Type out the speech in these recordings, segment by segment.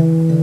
It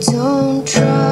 don't try